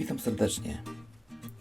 Witam serdecznie.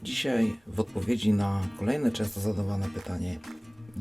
Dzisiaj w odpowiedzi na kolejne często zadawane pytanie,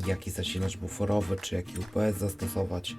jaki zasilacz buforowy czy jaki UPS zastosować,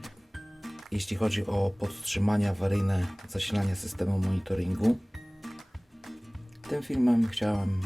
jeśli chodzi o podtrzymanie awaryjne zasilania systemu monitoringu. Tym filmem chciałem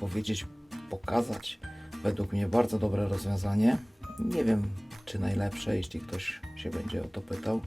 powiedzieć, pokazać według mnie bardzo dobre rozwiązanie. Nie wiem, czy najlepsze, jeśli ktoś się będzie o to pytał.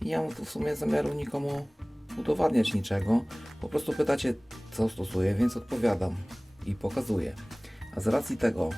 I nie mam tu w sumie zamiaru nikomu udowadniać niczego. Po prostu pytacie, co stosuję, więc odpowiadam i pokazuję. A z racji tego,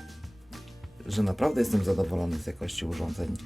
że naprawdę jestem zadowolony z jakości urządzeń,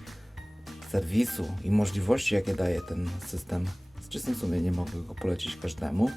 serwisu i możliwości, jakie daje ten system, z czystym sumieniem mogę go polecić każdemu.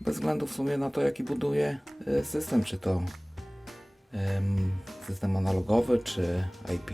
Bez względu w sumie na to, jaki buduje e, system, czy to em, system analogowy, czy IP.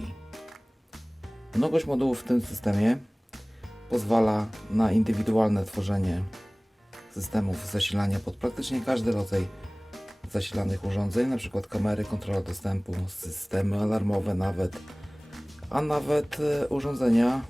Mnogość modułów w tym systemie pozwala na indywidualne tworzenie systemów zasilania pod praktycznie każdy rodzaj zasilanych urządzeń, np. kamery, kontrola dostępu, systemy alarmowe nawet, a nawet e, urządzenia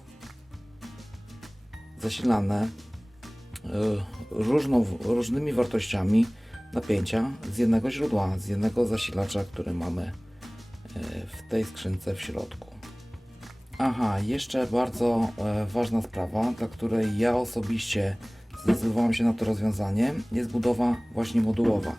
zasilane e, różną, różnymi wartościami napięcia z jednego źródła, z jednego zasilacza, który mamy e, w tej skrzynce w środku. Aha, jeszcze bardzo ważna sprawa, dla której ja osobiście zdecydowałem się na to rozwiązanie, jest budowa właśnie modułowa.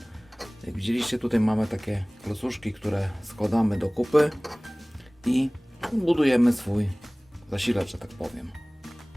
Jak widzieliście, tutaj mamy takie klocuszki, które składamy do kupy i budujemy swój zasilacz, że tak powiem.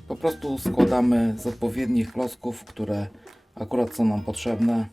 Po prostu składamy z odpowiednich klocków, które akurat są nam potrzebne.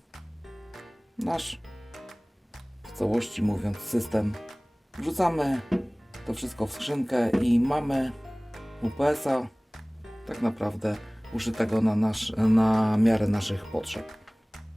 Nasz, w całości mówiąc, system. Wrzucamy to wszystko w skrzynkę i mamy UPS-a tak naprawdę uszytego na, nasz, na miarę naszych potrzeb.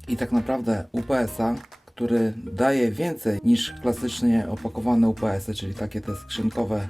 I tak naprawdę UPS-a, który daje więcej niż klasycznie opakowane UPS-y, czyli takie te skrzynkowe,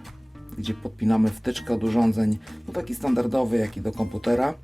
gdzie podpinamy wtyczkę od urządzeń, no taki standardowy, jak i do komputera.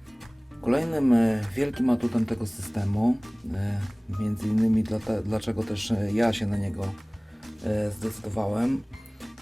Kolejnym e, wielkim atutem tego systemu, e, między innymi dlate, dlaczego też e, ja się na niego zdecydowałem,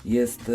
jest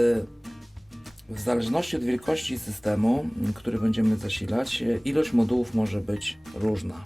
w zależności od wielkości systemu, który będziemy zasilać, ilość modułów może być różna.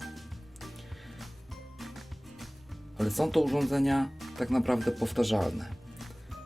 Ale są to urządzenia tak naprawdę powtarzalne.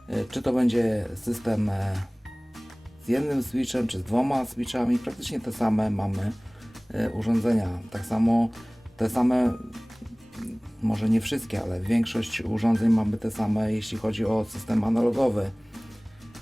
E, Czy to będzie system e, z jednym switchem, czy z dwoma switchami, praktycznie te same mamy e, urządzenia. Tak samo te same może nie wszystkie, ale większość urządzeń mamy te same, jeśli chodzi o system analogowy.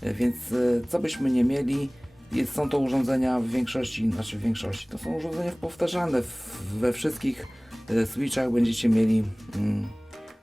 E, Więc e, co byśmy nie mieli, jest, są to urządzenia w większości, znaczy w większości, to są urządzenia powtarzalne. W, we wszystkich e, switchach będziecie mieli mm,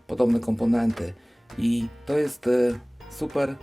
podobne komponenty i to jest e, super,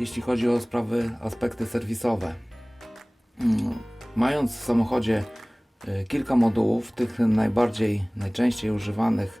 jeśli chodzi o sprawy, aspekty serwisowe. Mm, Mając w samochodzie e, kilka modułów, tych najbardziej, najczęściej używanych,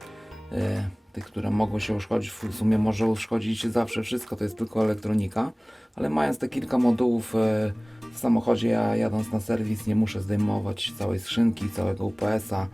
e, tych, które mogą się uszkodzić, w sumie może uszkodzić zawsze wszystko, to jest tylko elektronika, ale mając te kilka modułów e, w samochodzie, ja jadąc na serwis nie muszę zdejmować całej skrzynki, całego UPS-a,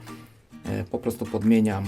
e, po prostu podmieniam,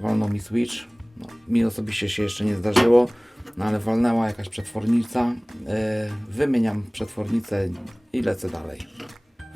walnął mi switch, no, mi osobiście się jeszcze nie zdarzyło, no ale walnęła jakaś przetwornica, e, wymieniam przetwornicę i lecę dalej.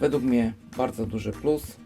Według mnie bardzo duży plus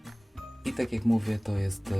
i tak jak mówię, to jest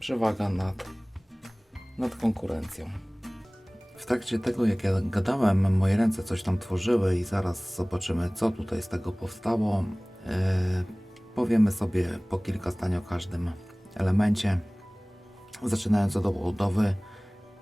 przewaga nad, nad konkurencją. W trakcie tego, jak ja gadałem, moje ręce coś tam tworzyły i zaraz zobaczymy, co tutaj z tego powstało. E, powiemy sobie po kilka zdań o każdym elemencie. Zaczynając od obudowy,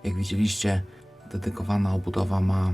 jak widzieliście, dedykowana obudowa ma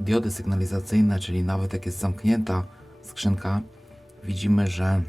diody sygnalizacyjne, czyli nawet jak jest zamknięta skrzynka, widzimy, że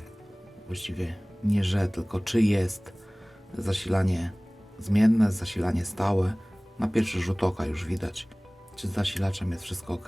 właściwie nie że, tylko czy jest zasilanie zmienne, zasilanie stałe. Na pierwszy rzut oka już widać, czy z zasilaczem jest wszystko ok,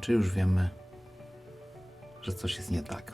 czy już wiemy, że coś jest nie tak.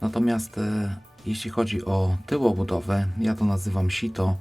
Natomiast e, jeśli chodzi o tył obudowy, ja to nazywam sito.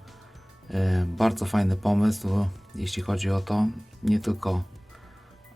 E, bardzo fajny pomysł, jeśli chodzi o to. Nie tylko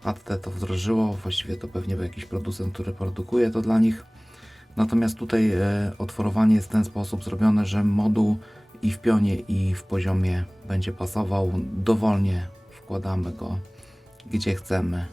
ATT to wdrożyło, właściwie to pewnie był jakiś producent, który produkuje to dla nich. Natomiast tutaj e, otworowanie jest w ten sposób zrobione, że moduł i w pionie, i w poziomie będzie pasował. Dowolnie wkładamy go gdzie chcemy,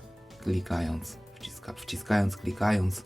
klikając, wciska, wciskając, klikając,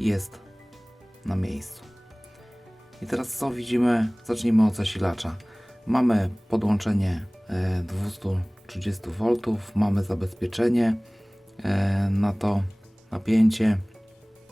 jest na miejscu. I teraz co widzimy? Zacznijmy od zasilacza. Mamy podłączenie e, 230 V, mamy zabezpieczenie e, na to napięcie.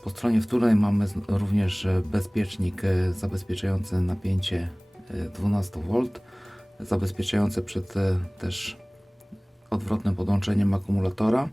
Po stronie wtórnej mamy również e, bezpiecznik e, zabezpieczający napięcie e, 12 V, zabezpieczający przed e, też odwrotnym podłączeniem akumulatora.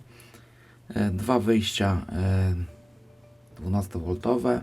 E, Dwa wyjścia e, 12V.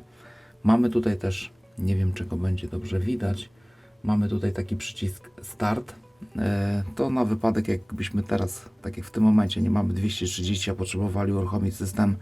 Mamy tutaj też, nie wiem czy go będzie dobrze widać, mamy tutaj taki przycisk start. To na wypadek jakbyśmy teraz, tak jak w tym momencie nie mamy 230, a potrzebowali uruchomić system,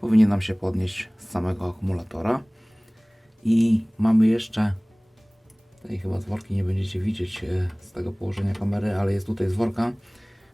powinien nam się podnieść z samego akumulatora. I mamy jeszcze, tutaj chyba z worki nie będziecie widzieć e, z tego położenia kamery, ale jest tutaj z worka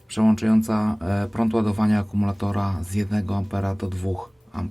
przełączająca e, prąd ładowania akumulatora z 1 A do 2 A.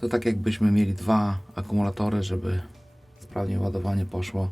To tak jakbyśmy mieli dwa akumulatory, żeby sprawnie ładowanie poszło,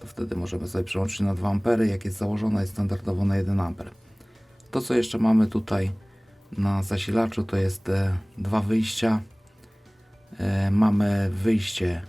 to wtedy możemy sobie przełączyć na 2 A, jak jest założone jest standardowo na 1 A. To co jeszcze mamy tutaj na zasilaczu to jest e, dwa wyjścia. Mamy wyjście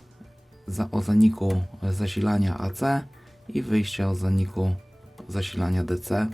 za, o zaniku zasilania AC i wyjście o zaniku zasilania DC,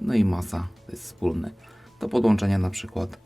no i masa jest wspólny. Do podłączenia na przykład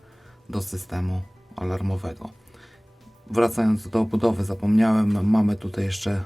do systemu alarmowego. Wracając do obudowy, zapomniałem, mamy tutaj jeszcze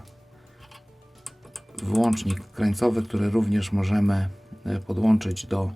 wyłącznik krańcowy, który również możemy e, podłączyć do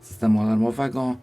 systemu alarmowego.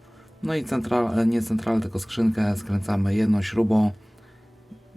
No i central, nie centralę, tylko skrzynkę skręcamy jedną śrubą,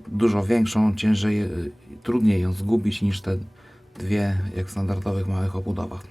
dużo większą, ciężej, e, trudniej ją zgubić niż te dwie, jak w standardowych małych obudowach.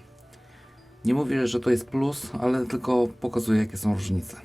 Nie mówię, że to jest plus, ale tylko pokazuję, jakie są różnice.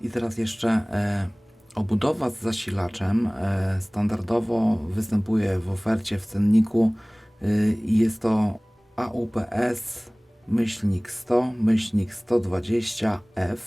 I teraz jeszcze e, obudowa z zasilaczem e, standardowo występuje w ofercie w cenniku y, i jest to AUPS myślnik 100 myślnik 120F.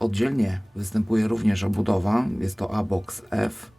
Oddzielnie występuje również obudowa, jest to ABOX F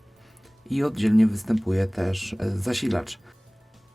i oddzielnie występuje też e, zasilacz.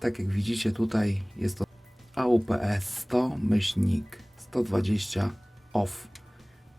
Tak jak widzicie tutaj jest to AUPS 100 myślnik 120 OFF.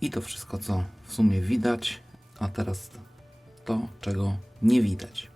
I to wszystko, co w sumie widać, a teraz to, czego nie widać.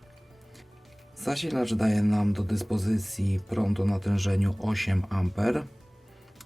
Zasilacz daje nam do dyspozycji prąd o natężeniu 8 A,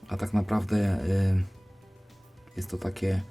a tak naprawdę y, jest to takie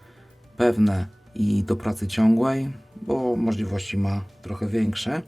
pewne i do pracy ciągłej, bo możliwości ma trochę większe,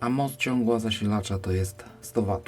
a moc ciągła zasilacza to jest 100 W.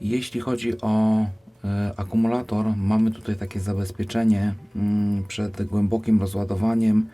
Jeśli chodzi o e, akumulator, mamy tutaj takie zabezpieczenie mm, przed głębokim rozładowaniem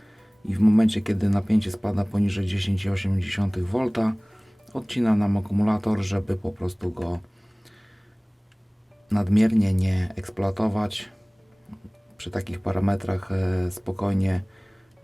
i w momencie, kiedy napięcie spada poniżej 10,8 V, odcina nam akumulator, żeby po prostu go nadmiernie nie eksploatować. Przy takich parametrach e, spokojnie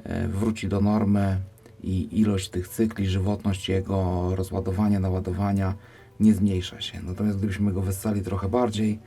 e, wróci do normy i ilość tych cykli, żywotność jego rozładowania, naładowania nie zmniejsza się. Natomiast gdybyśmy go wessali trochę bardziej,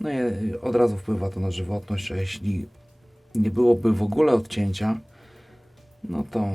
no i od razu wpływa to na żywotność, a jeśli nie byłoby w ogóle odcięcia, no to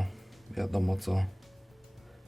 wiadomo co,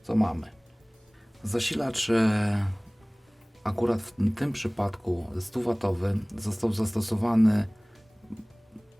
co mamy. Zasilacz e, akurat w tym przypadku 100W został zastosowany,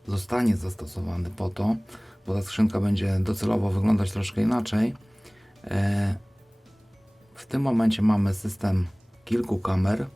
zostanie zastosowany po to, bo ta skrzynka będzie docelowo wyglądać troszkę inaczej. E, w tym momencie mamy system kilku kamer,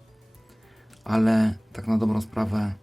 ale tak na dobrą sprawę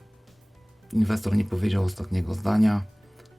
inwestor nie powiedział ostatniego zdania,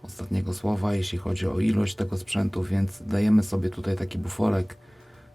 ostatniego słowa, jeśli chodzi o ilość tego sprzętu, więc dajemy sobie tutaj taki buforek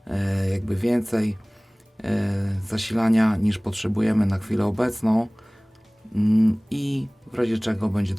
e, jakby więcej e, zasilania niż potrzebujemy na chwilę obecną i w razie czego będzie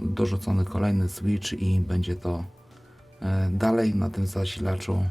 dorzucony, kolejny switch i będzie to e, dalej na tym zasilaczu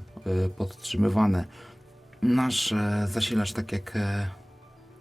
e, podtrzymywane. Nasz e, zasilacz, tak jak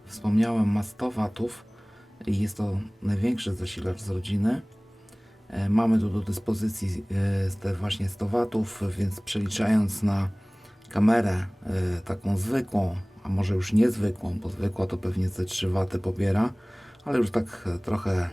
wspomniałem, ma 100 watów i jest to największy zasilacz z rodziny. Mamy tu do dyspozycji te właśnie 100 watów, więc przeliczając na kamerę taką zwykłą, a może już niezwykłą, bo zwykła to pewnie ze 3 waty pobiera, ale już tak e, trochę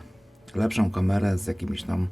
lepszą kamerę z jakimiś tam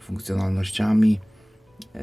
funkcjonalnościami, e,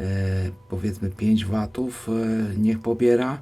powiedzmy 5 watów e, niech pobiera,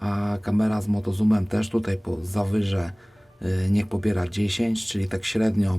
a kamera z motozoomem też tutaj po zawyże niech pobiera 10, czyli tak średnio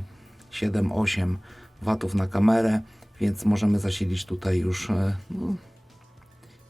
7-8 watów na kamerę, więc możemy zasilić tutaj już no,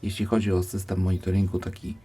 jeśli chodzi o system monitoringu, taki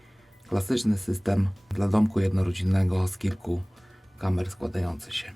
klasyczny system dla domku jednorodzinnego z kilku kamer składający się.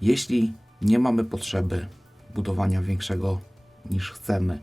Jeśli nie mamy potrzeby budowania większego niż chcemy,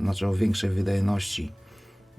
znaczy o większej wydajności,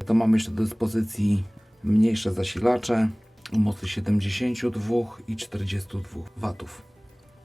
to mamy jeszcze do dyspozycji mniejsze zasilacze o mocy 72 i 42 watów.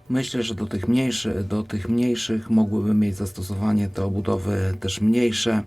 Myślę, że do tych, mniejszy, do tych mniejszych mogłyby mieć zastosowanie te obudowy też mniejsze.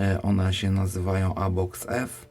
E, One się nazywają ABOX F.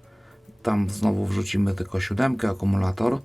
Tam znowu wrzucimy tylko siódemkę akumulator.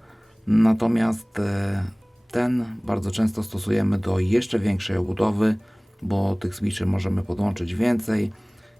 Natomiast e, ten bardzo często stosujemy do jeszcze większej obudowy, bo tych switchy możemy podłączyć więcej,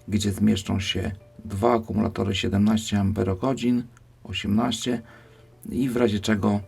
gdzie zmieszczą się dwa akumulatory 17 Ah, 18 i w razie czego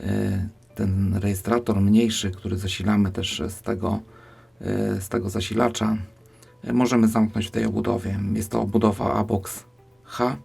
e, ten rejestrator mniejszy, który zasilamy też z tego, e, z tego zasilacza, możemy zamknąć w tej obudowie. Jest to obudowa ABOX H.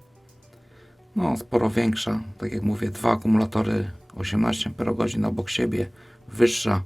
No, sporo większa. Tak jak mówię, dwa akumulatory 18 Ah obok siebie, wyższa,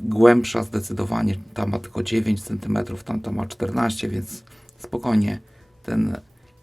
głębsza zdecydowanie. Ta ma tylko 9 cm, tamta ma 14, więc spokojnie ten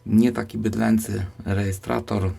nie taki bydlęcy rejestrator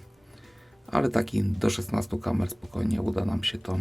ale taki do 16 kamer spokojnie uda nam się to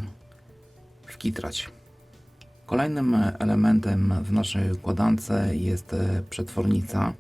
wkitrać. Kolejnym elementem w naszej układance jest e, przetwornica.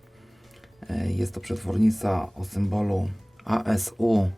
E, Jest to przetwornica o symbolu ASU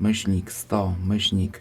myślnik 100 myślnik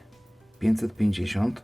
550.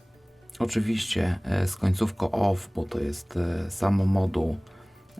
Oczywiście e, z końcówką OFF, bo to jest samo moduł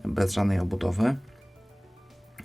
bez żadnej obudowy.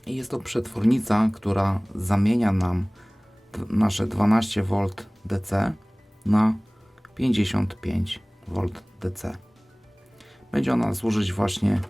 I jest to przetwornica, która zamienia nam nasze 12 V DC na 55 V DC. Będzie ona służyć właśnie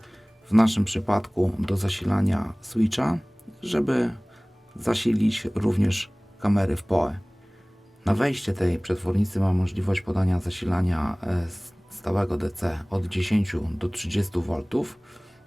w naszym przypadku do zasilania switcha, żeby zasilić również kamery w PoE. Na wejście tej przetwornicy ma możliwość podania zasilania e, stałego DC od 10 do 30 V.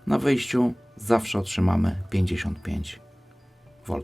Na wyjściu zawsze otrzymamy 55 V.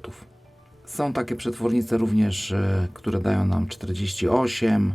Są takie przetwornice również, e, które dają nam 48.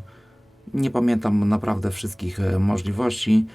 Nie pamiętam naprawdę wszystkich e, możliwości.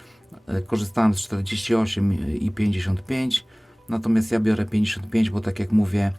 E, Korzystałem z 48 i 55. Natomiast ja biorę 55, bo tak jak mówię,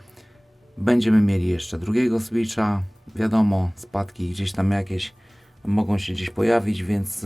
będziemy mieli jeszcze drugiego switcha. Wiadomo, spadki gdzieś tam jakieś mogą się gdzieś pojawić, więc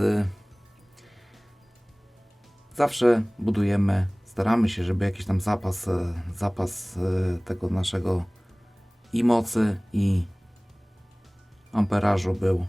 zawsze budujemy, staramy się, żeby jakiś tam zapas, zapas tego naszego i mocy i amperażu był.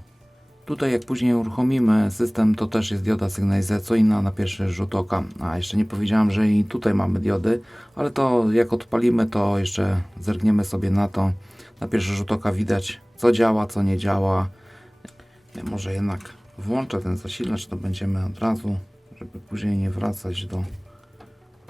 Tutaj jak później uruchomimy system, to też jest dioda sygnalizacyjna na pierwszy rzut oka. A jeszcze nie powiedziałem, że i tutaj mamy diody, ale to jak odpalimy, to jeszcze zerkniemy sobie na to. Na pierwszy rzut oka widać, co działa, co nie działa. Ja może jednak włączę ten zasilacz, to będziemy od razu, żeby później nie wracać do,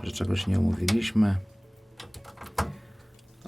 że czegoś nie omówiliśmy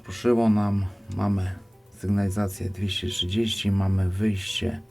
ruszyło nam. Mamy sygnalizację 230, mamy wyjście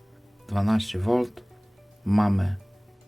12V, mamy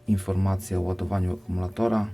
informację o ładowaniu akumulatora,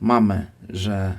mamy, że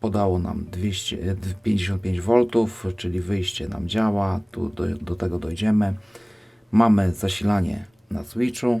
podało nam 255V, czyli wyjście nam działa, tu do, do tego dojdziemy. Mamy zasilanie na switchu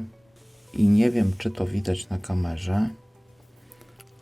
i nie wiem, czy to widać na kamerze,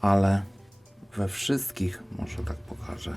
ale we wszystkich, może tak pokażę,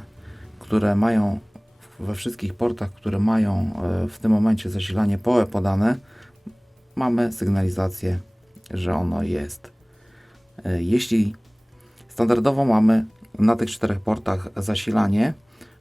które mają we wszystkich portach, które mają e, w tym momencie zasilanie PoE podane, mamy sygnalizację, że ono jest. E, jeśli standardowo mamy na tych czterech portach zasilanie,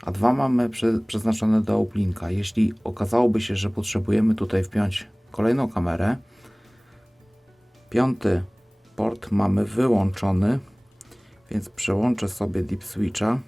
a dwa mamy przeznaczone do uplinka. Jeśli okazałoby się, że potrzebujemy tutaj wpiąć kolejną kamerę, piąty port mamy wyłączony, więc przełączę sobie deep switcha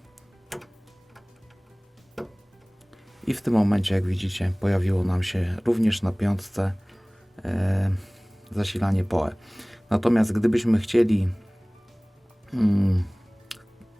i w tym momencie jak widzicie pojawiło nam się również na piątce e, zasilanie PoE. Natomiast gdybyśmy chcieli mm,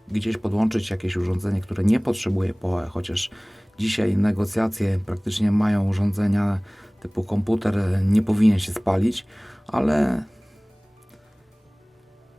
gdzieś podłączyć jakieś urządzenie, które nie potrzebuje PoE, chociaż dzisiaj negocjacje praktycznie mają urządzenia typu komputer nie powinien się spalić, ale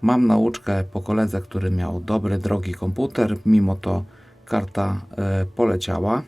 mam nauczkę po koledze, który miał dobry, drogi komputer, mimo to karta e, poleciała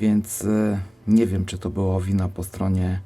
więc y, nie wiem, czy to było wina po stronie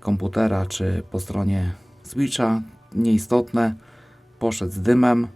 komputera, czy po stronie Switcha. Nieistotne. Poszedł z dymem.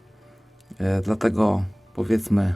E, dlatego powiedzmy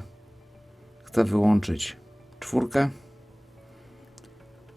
chcę wyłączyć czwórkę.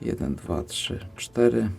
1, 2, 3, 4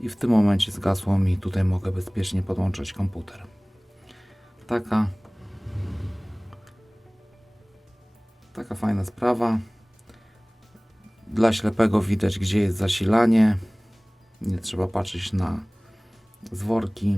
i w tym momencie zgasło mi tutaj mogę bezpiecznie podłączać komputer taka taka fajna sprawa dla ślepego widać gdzie jest zasilanie. Nie trzeba patrzeć na zworki.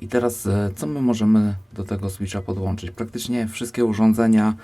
I teraz e, co my możemy do tego switcha podłączyć? Praktycznie wszystkie urządzenia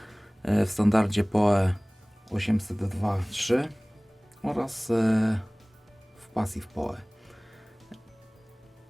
e, w standardzie PoE 802.3 oraz e, w Passive PoE.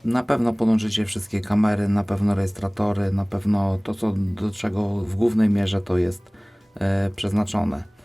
Na pewno podłączycie wszystkie kamery, na pewno rejestratory, na pewno to, co, do czego w głównej mierze to jest przeznaczone.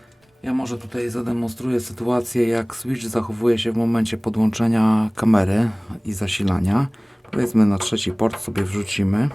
Ja może tutaj zademonstruję sytuację, jak switch zachowuje się w momencie podłączenia kamery i zasilania. Powiedzmy na trzeci port sobie wrzucimy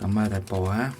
kamerę PoE.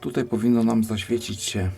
Tutaj powinno nam zaświecić się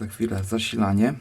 za chwilę zasilanie.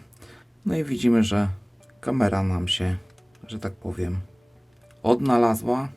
No i widzimy, że kamera nam się, że tak powiem, odnalazła.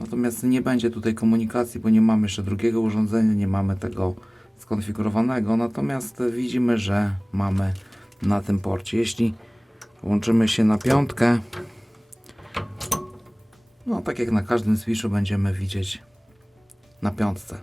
Natomiast nie będzie tutaj komunikacji, bo nie mamy jeszcze drugiego urządzenia, nie mamy tego skonfigurowanego. Natomiast widzimy, że mamy na tym porcie. Jeśli łączymy się na piątkę, no tak jak na każdym switchu będziemy widzieć na piątce.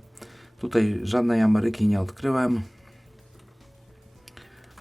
Tutaj żadnej Ameryki nie odkryłem.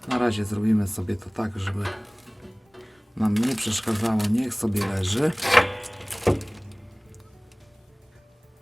Na razie zrobimy sobie to tak, żeby nam nie przeszkadzało. Niech sobie leży.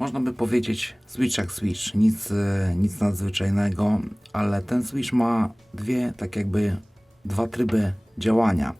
Można by powiedzieć switch jak switch, nic, e, nic nadzwyczajnego, ale ten switch ma dwie, tak jakby dwa tryby działania.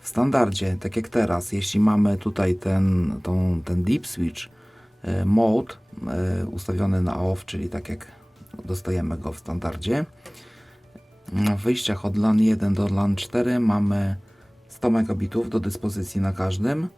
W standardzie, tak jak teraz, jeśli mamy tutaj ten, tą, ten deep switch e, mode e, ustawiony na off, czyli tak jak dostajemy go w standardzie, w wyjściach od LAN 1 do LAN 4 mamy 100 megabitów do dyspozycji na każdym.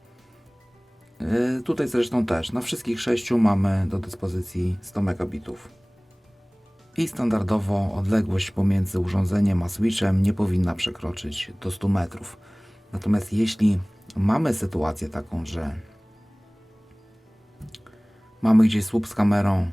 Yy, tutaj zresztą też, na wszystkich 6 mamy do dyspozycji 100 megabitów. I standardowo odległość pomiędzy urządzeniem a switchem nie powinna przekroczyć do 100 metrów. Natomiast jeśli mamy sytuację taką, że mamy gdzieś słup z kamerą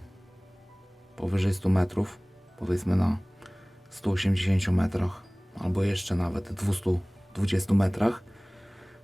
powyżej 100 metrów, powiedzmy na 180 metrach, albo jeszcze nawet 220 metrach,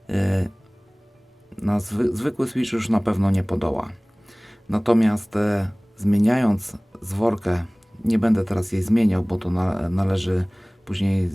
e, na zwy, zwykły switch już na pewno nie podoła. Natomiast e, zmieniając zworkę, nie będę teraz jej zmieniał, bo to na, należy później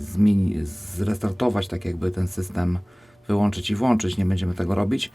zrestartować tak jakby ten system, wyłączyć i włączyć, nie będziemy tego robić.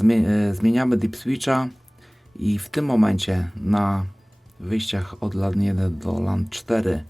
E, zmieniamy deep switcha i w tym momencie na wyjściach od LAN 1 do LAN 4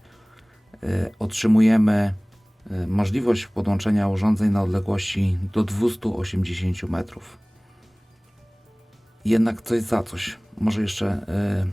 Y, otrzymujemy możliwość podłączenia urządzeń na odległości do 280 metrów. Jednak coś za coś. Może jeszcze y,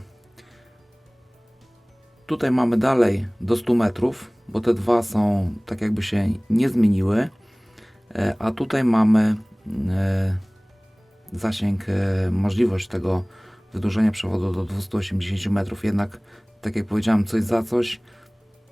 tutaj mamy dalej do 100 metrów, bo te dwa są tak jakby się nie zmieniły, a tutaj mamy zasięg, możliwość tego wydłużenia przewodu do 280 metrów. Jednak, tak jak powiedziałem, coś za coś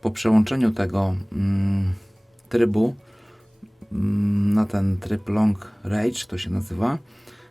po przełączeniu tego mm, trybu mm, na ten tryb Long Range, to się nazywa,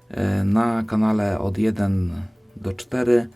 e, na kanale od 1 do 4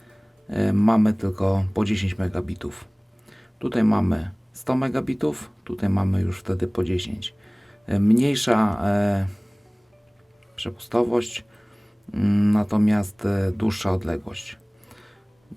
e, mamy tylko po 10 megabitów. Tutaj mamy 100 megabitów, tutaj mamy już wtedy po 10. E, mniejsza przepustowość, mm, natomiast dłuższa odległość.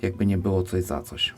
Jakby nie było coś za coś.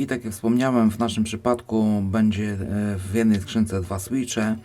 I tak jak wspomniałem, w naszym przypadku będzie e, w jednej skrzynce dwa switche.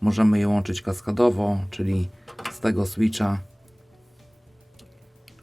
Możemy je łączyć kaskadowo, czyli z tego switcha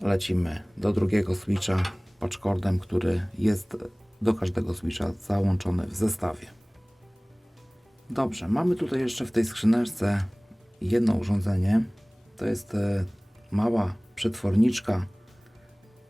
lecimy do drugiego switcha patchcordem, który jest do każdego switcha załączony w zestawie. Dobrze, mamy tutaj jeszcze w tej skrzyneczce jedno urządzenie. To jest e, mała przetworniczka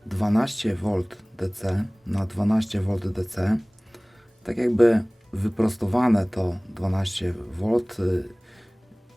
12V DC na 12V DC. Tak jakby wyprostowane to 12V, y,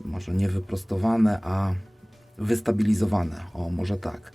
może nie wyprostowane, a wystabilizowane. O, może tak.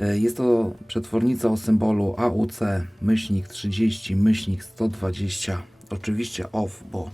Y, jest to przetwornica o symbolu AUC myślnik 30 myślnik 120 oczywiście OFF, bo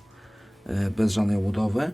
y, bez żadnej łudowy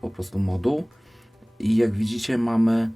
po prostu moduł. I jak widzicie mamy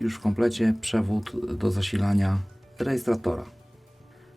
już w komplecie przewód do zasilania rejestratora.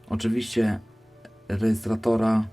Oczywiście rejestratora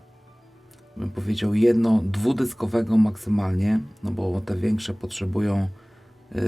bym powiedział jedno dwudyskowego maksymalnie, no bo te większe potrzebują y,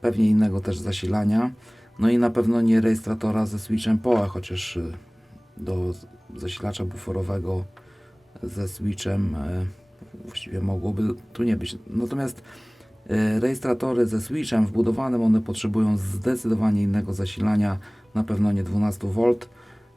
pewnie innego też zasilania. No i na pewno nie rejestratora ze switchem POE, chociaż y, do zasilacza buforowego ze switchem y, właściwie mogłoby tu nie być. Natomiast rejestratory ze switchem wbudowanym, one potrzebują zdecydowanie innego zasilania, na pewno nie 12V.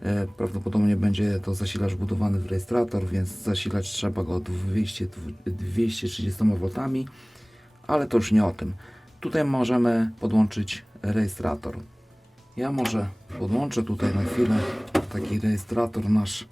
E, Prawdopodobnie będzie to zasilacz wbudowany w rejestrator, więc zasilać trzeba go 200, 230 V, ale to już nie o tym. Tutaj możemy podłączyć rejestrator. Ja może podłączę tutaj na chwilę taki rejestrator nasz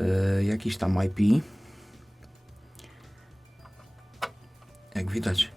e, jakiś tam IP. Widać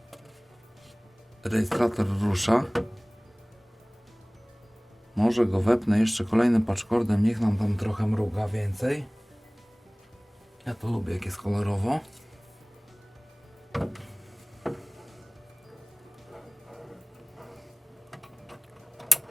rejestrator rusza. Może go wepnę jeszcze kolejnym patchcordem, niech nam tam trochę mruga więcej. Ja to lubię, jak jest kolorowo.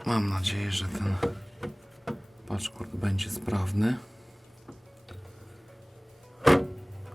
Mam nadzieję, że ten patchcord będzie sprawny.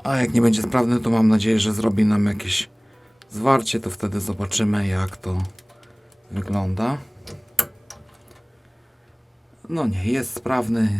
A jak nie będzie sprawny, to mam nadzieję, że zrobi nam jakieś zwarcie, to wtedy zobaczymy jak to wygląda. No nie, jest sprawny.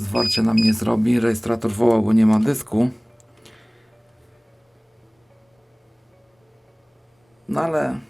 Zwarcie nam nie zrobi. Rejestrator wołał, bo nie ma dysku. No ale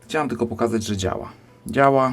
chciałem tylko pokazać, że działa. Działa.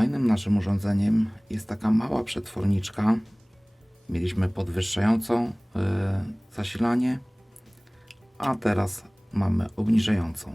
Kolejnym naszym urządzeniem jest taka mała przetworniczka. Mieliśmy podwyższającą y, zasilanie, a teraz mamy obniżającą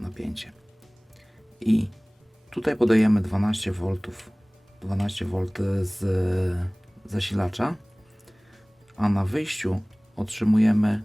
napięcie. I tutaj podajemy 12 V, 12 V z zasilacza, a na wyjściu otrzymujemy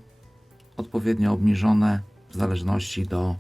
odpowiednio obniżone w zależności do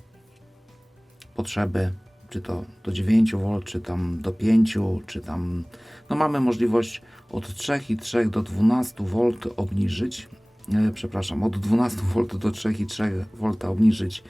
potrzeby, czy to do 9 V, czy tam do 5, czy tam, no mamy możliwość od 3,3 do 12 V obniżyć, e, przepraszam, od 12 V do 3,3 V obniżyć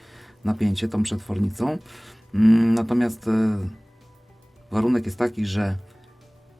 napięcie tą przetwornicą. Mm, Natomiast e, warunek jest taki, że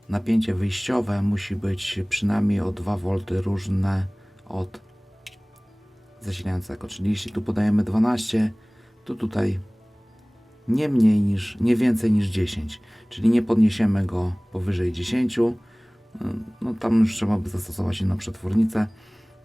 napięcie wyjściowe musi być przynajmniej o 2 V różne od zasilającego. Czyli jeśli tu podajemy 12, to tutaj nie mniej niż, nie więcej niż 10, czyli nie podniesiemy go powyżej 10. No tam już trzeba by zastosować inną przetwornicę.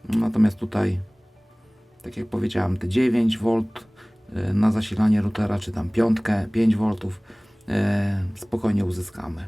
Natomiast tutaj, tak jak powiedziałem, te 9V y, na zasilanie routera, czy tam piątkę, 5V y, spokojnie uzyskamy.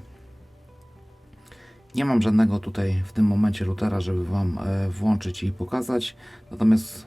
Nie mam żadnego tutaj w tym momencie routera, żeby Wam e, włączyć i pokazać, natomiast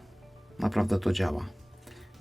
naprawdę to działa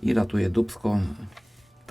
i ratuje dubsko.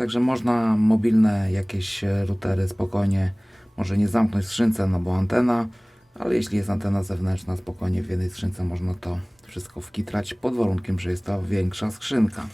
Także można mobilne jakieś e, routery spokojnie, może nie zamknąć w skrzynce, no bo antena, ale jeśli jest antena zewnętrzna, spokojnie w jednej skrzynce można to wszystko wkitrać pod warunkiem, że jest to większa skrzynka.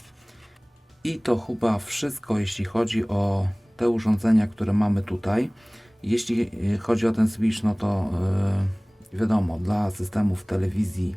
I to chyba wszystko, jeśli chodzi o te urządzenia, które mamy tutaj. Jeśli e, chodzi o ten switch, no to yy, wiadomo, dla systemów telewizji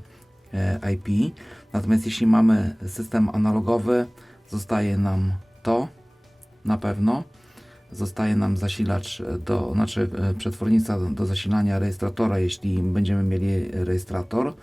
e, IP. Natomiast jeśli mamy system analogowy, zostaje nam to na pewno. Zostaje nam zasilacz do, znaczy e, przetwornica do, zasilania rejestratora, jeśli będziemy mieli rejestrator.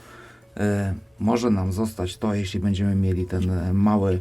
E, może nam zostać to, jeśli będziemy mieli ten e, mały,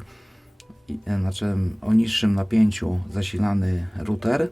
e, znaczy o niższym napięciu zasilany router. E,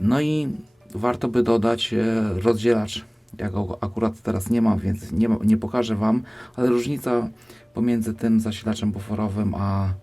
No i warto by dodać e, rozdzielacz. Ja go akurat teraz nie mam, więc nie, nie pokażę Wam, ale różnica pomiędzy tym zasilaczem buforowym a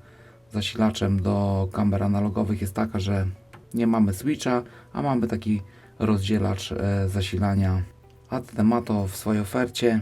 zasilaczem do kamer analogowych jest taka, że nie mamy switcha, a mamy taki rozdzielacz e, zasilania. ATT ma to w swojej ofercie.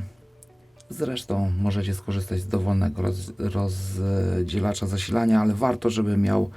Zresztą możecie skorzystać z dowolnego roz, rozdzielacza zasilania, ale warto, żeby miał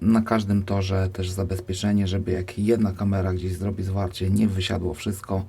na każdym torze też zabezpieczenie, żeby jak jedna kamera gdzieś zrobi zwarcie, nie wysiadło wszystko.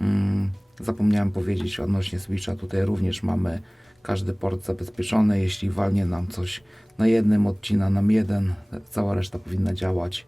Mm, zapomniałem powiedzieć odnośnie switcha, tutaj również mamy każdy port zabezpieczony, jeśli walnie nam coś na jednym, odcina nam jeden, cała reszta powinna działać.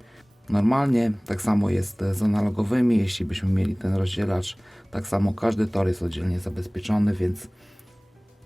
normalnie. Tak samo jest z analogowymi. Jeśli byśmy mieli ten rozdzielacz, tak samo każdy tor jest oddzielnie zabezpieczony, więc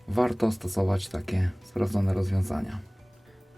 warto stosować takie sprawdzone rozwiązania.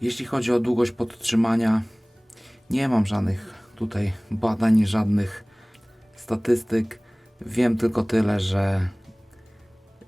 Jeśli chodzi o długość podtrzymania, nie mam żadnych tutaj badań, żadnych statystyk. Wiem tylko tyle, że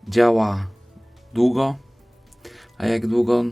działa długo, a jak długo,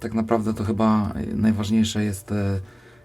tak naprawdę to chyba najważniejsze jest e,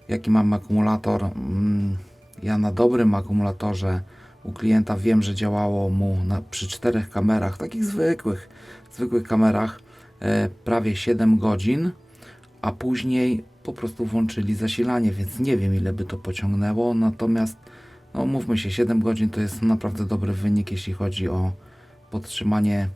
jaki mamy akumulator. Mm, Ja na dobrym akumulatorze u klienta wiem, że działało mu na, przy czterech kamerach, takich zwykłych, zwykłych kamerach, e, prawie 7 godzin, a później po prostu włączyli zasilanie, więc nie wiem ile by to pociągnęło, natomiast no mówmy się, 7 godzin to jest naprawdę dobry wynik, jeśli chodzi o podtrzymanie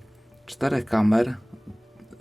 czterech kamer,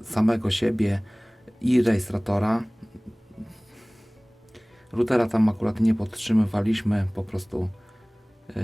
samego siebie i rejestratora. Routera tam akurat nie podtrzymywaliśmy, po prostu yy,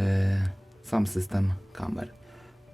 sam system kamer.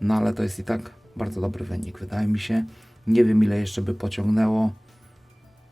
No ale to jest i tak bardzo dobry wynik, wydaje mi się. Nie wiem ile jeszcze by pociągnęło,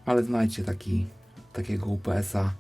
ale znajdźcie taki, takiego UPS-a.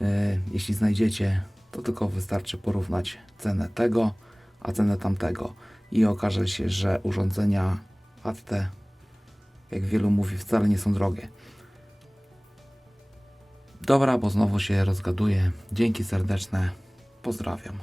Yy, jeśli znajdziecie, to tylko wystarczy porównać cenę tego, a cenę tamtego i okaże się, że urządzenia ATT, jak wielu mówi, wcale nie są drogie. Dobra, bo znowu się rozgaduję. Dzięki serdeczne. Pozdrawiam.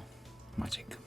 Maciek.